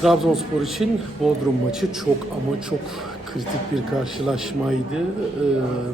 Trabzonspor için Bodrum maçı çok ama çok kritik bir karşılaşmaydı Ee,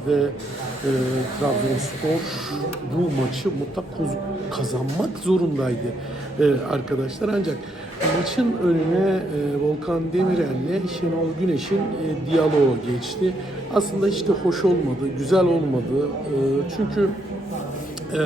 ve e, Trabzonspor bu maçı mutlak kazanmak zorundaydı e, arkadaşlar ancak maçın önüne e, Volkan Demirel'le Şenol Güneş'in e, diyaloğu geçti. Aslında hiç de hoş olmadı, güzel olmadı. E, çünkü e,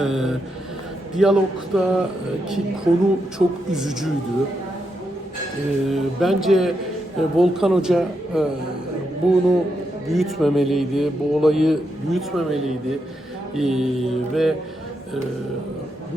diyalogdaki konu çok üzücüydü. Ee, bence e, Volkan Hoca e, bunu büyütmemeliydi, bu olayı büyütmemeliydi Ee, ve e,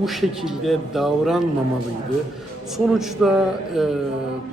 bu şekilde davranmamalıydı. Sonuçta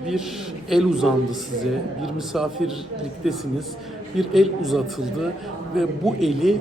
bir el uzandı size, bir misafirliktesiniz, bir el uzatıldı ve bu eli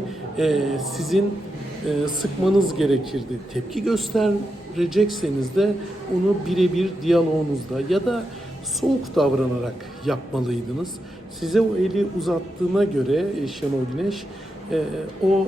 sizin e, sıkmanız gerekirdi. Tepki gösterecekseniz de onu birebir diyaloğunuzda ya da soğuk davranarak yapmalıydınız. Size o eli uzattığına göre e, Şenol Güneş e, o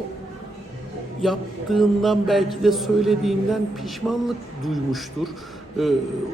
yaptığından belki de söylediğinden pişmanlık duymuştur. E,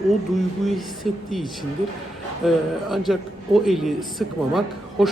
o duyguyu hissettiği içindir. E, ancak o eli sıkmamak hoş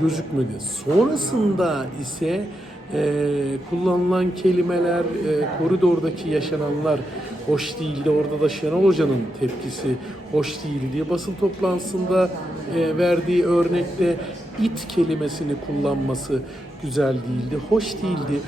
gözükmedi. Sonrasında ise e, kullanılan kelimeler, e, koridordaki yaşananlar hoş değildi. Orada da Şenol Hoca'nın tepkisi hoş değildi diye basın toplantısında e, verdiği örnekte it kelimesini kullanması güzel değildi, hoş değildi.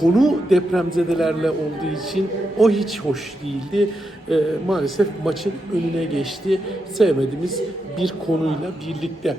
Konu depremzedelerle olduğu için o hiç hoş değildi. E, maalesef maçın önüne geçti. Sevmediğimiz bir konuyla birlikte.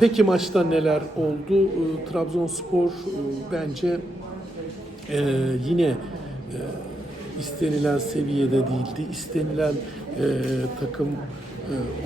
Peki maçta neler oldu? E, Trabzonspor e, bence e, yine e, istenilen seviyede değildi. İstenilen takım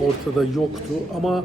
ortada yoktu ama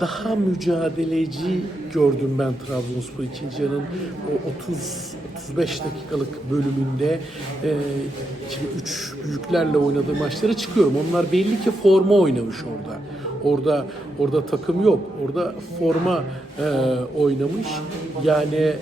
daha mücadeleci gördüm ben Trabzonspor ikinci yarının o 30 35 dakikalık bölümünde şimdi üç büyüklerle oynadığı maçlara çıkıyorum. Onlar belli ki forma oynamış orada. Orada orada takım yok. Orada forma e, oynamış. Yani e,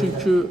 çünkü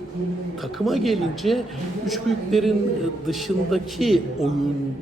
takıma gelince üç büyüklerin dışındaki oyun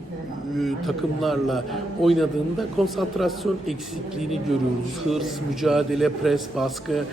takımlarla oynadığında konsantrasyon eksikliğini görüyoruz. Hırs, mücadele, pres, baskı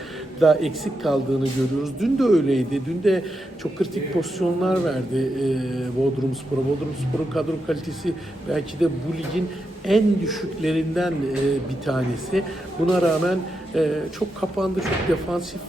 da eksik kaldığını görüyoruz. Dün de öyleydi. Dün de çok kritik pozisyonlar verdi e, Bodrum Spor'a. Bodrum Spor'un kadro kalitesi belki de bu ligin en düşüklerinden e, bir tanesi. Buna rağmen e, çok kapandı, çok defansif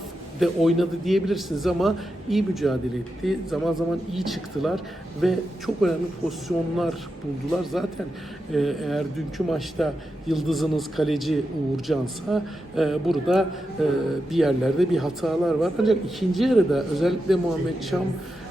de oynadı diyebilirsiniz ama iyi mücadele etti. Zaman zaman iyi çıktılar ve çok önemli pozisyonlar buldular. Zaten e, eğer dünkü maçta yıldızınız kaleci Uğurcan'sa e, burada e, bir yerlerde bir hatalar var. Ancak ikinci yarıda özellikle Muhammed Çam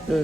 e,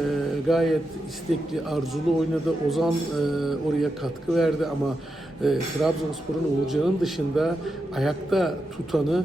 gayet istekli, arzulu oynadı. Ozan e, oraya katkı verdi ama e, Trabzonspor'un Uğurcan'ın dışında ayakta tutanı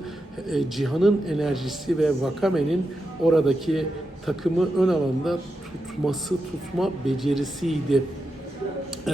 e, Cihan'ın enerjisi ve Vakame'nin oradaki takımı ön alanda tutması, tutma becerisiydi. E,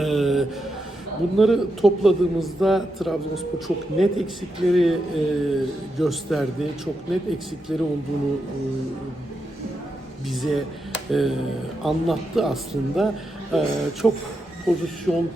bunları topladığımızda Trabzonspor çok net eksikleri e, gösterdi. Çok net eksikleri olduğunu bize anlattı aslında. Çok pozisyon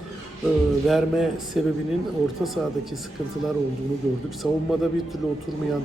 verme sebebinin orta sahadaki sıkıntılar olduğunu gördük. Savunmada bir türlü oturmayan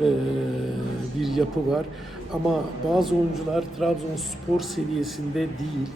e, bir yapı var. Ama bazı oyuncular Trabzonspor seviyesinde değil.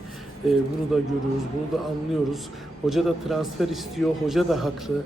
E, bunu da görüyoruz, bunu da anlıyoruz. Hoca da transfer istiyor, hoca da haklı.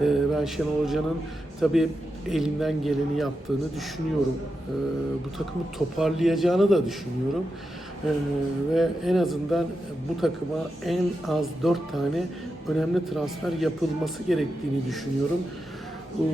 E, ben Şenol Hoca'nın tabii elinden geleni yaptığını düşünüyorum. E, bu takımı toparlayacağını da düşünüyorum. E, ve en azından bu takıma en az 4 tane önemli transfer yapılması gerektiğini düşünüyorum. E,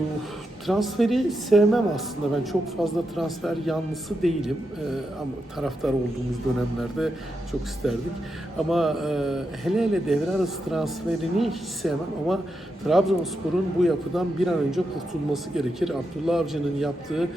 transferi sevmem aslında. Ben çok fazla transfer yanlısı değilim. E, ama taraftar olduğumuz dönemlerde çok isterdik. Ama e, hele hele devre arası transferini hiç sevmem ama Trabzonspor'un bu yapıdan bir an önce kurtulması gerekir. Abdullah Avcı'nın yaptığı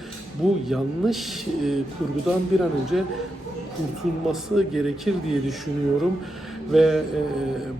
bu yanlış e, kurgudan bir an önce kurtulması gerekir diye düşünüyorum ve e,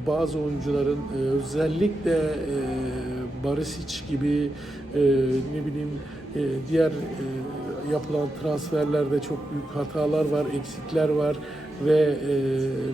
bazı oyuncuların e, özellikle e, Barisic gibi e, ne bileyim e, diğer e, yapılan transferlerde çok büyük hatalar var, eksikler var ve e,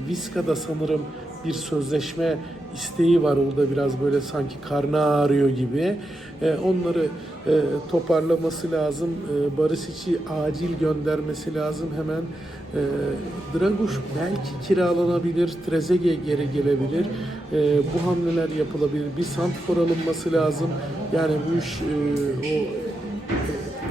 Vizca'da sanırım bir sözleşme isteği var orada biraz böyle sanki karnı ağrıyor gibi. E, onları e, toparlaması lazım. E, Barisic'i acil göndermesi lazım hemen. E, Draguş belki kiralanabilir, Trezeguet geri gelebilir. E, bu hamleler yapılabilir. Bir santfor alınması lazım. Yani bu iş e, o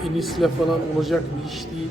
Enis'le falan olacak bir iş değil.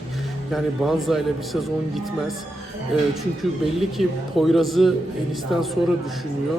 Yani Banza ile bir sezon gitmez. E, çünkü belli ki Poyraz'ı Enis'ten sonra düşünüyor.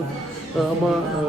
E, ama e,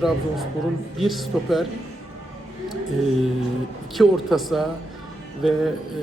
Trabzonspor'un bir stoper, e, iki orta saha ve e,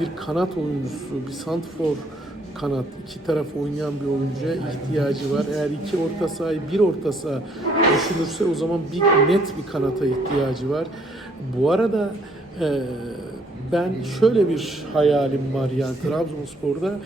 bir kanat oyuncusu, bir santfor kanat, iki taraf oynayan bir oyuncuya ihtiyacı var. Eğer iki orta sahayı bir orta saha düşünürse o zaman bir net bir kanata ihtiyacı var. Bu arada e, ben şöyle bir hayalim var yani Trabzonspor'da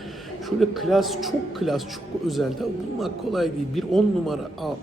şöyle klas, çok klas, çok özel. Tabii bulmak kolay değil. Bir 10 numara al-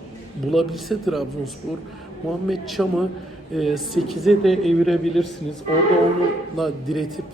bulabilse Trabzonspor Muhammed Çam'ı e, 8'e de evirebilirsiniz. Orada onunla diretip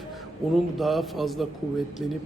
onun daha fazla kuvvetlenip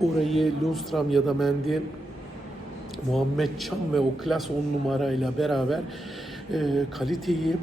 orayı Lundstram ya da Mendy Muhammed Çam ve o klas 10 numarayla beraber e, kaliteyi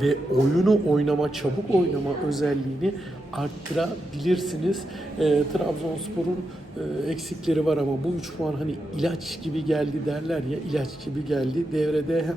ve oyunu oynama, çabuk oynama özelliğini arttırabilirsiniz. E, Trabzonspor'un e, eksikleri var ama bu 3 puan hani ilaç gibi geldi derler ya ilaç gibi geldi. Devrede hem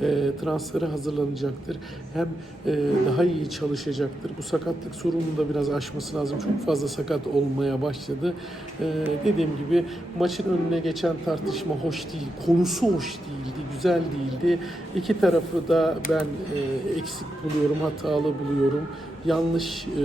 e, transferi hazırlanacaktır hem e, daha iyi çalışacaktır. Bu sakatlık sorununu da biraz aşması lazım. Çok fazla sakat olmaya başladı. E, dediğim gibi maçın önüne geçen tartışma hoş değil. Konusu hoş değildi, güzel değildi. İki tarafı da ben e, eksik buluyorum, hatalı buluyorum, yanlış e,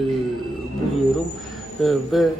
buluyorum. E, ve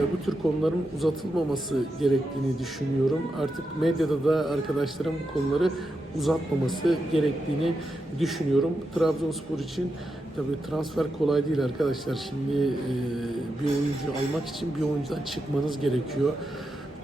e, bu tür konuların uzatılmaması gerektiğini düşünüyorum. Artık medyada da arkadaşlarım konuları uzatmaması gerektiğini düşünüyorum. Trabzonspor için tabii transfer kolay değil arkadaşlar. Şimdi e, bir oyuncu almak için bir oyuncudan çıkmanız gerekiyor.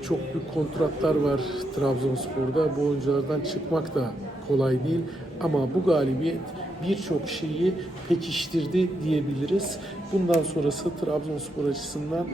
Çok büyük kontratlar var Trabzonspor'da. Bu oyunculardan çıkmak da kolay değil. Ama bu galibiyet birçok şeyi pekiştirdi diyebiliriz. Bundan sonrası Trabzonspor açısından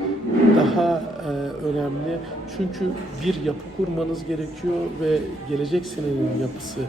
daha e, önemli. Çünkü bir yapı kurmanız gerekiyor ve gelecek senenin yapısı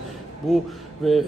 bu ve e,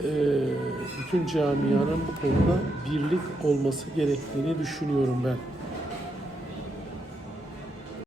bütün camianın bu konuda birlik olması gerektiğini düşünüyorum ben.